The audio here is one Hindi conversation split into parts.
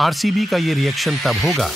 आरसीबी का ये रिएक्शन तब होगा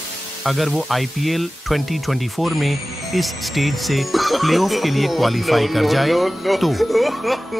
अगर वो आईपीएल 2024 में इस स्टेज से प्लेऑफ के लिए क्वालिफाई कर जाए तो।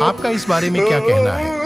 आपका इस बारे में क्या कहना है?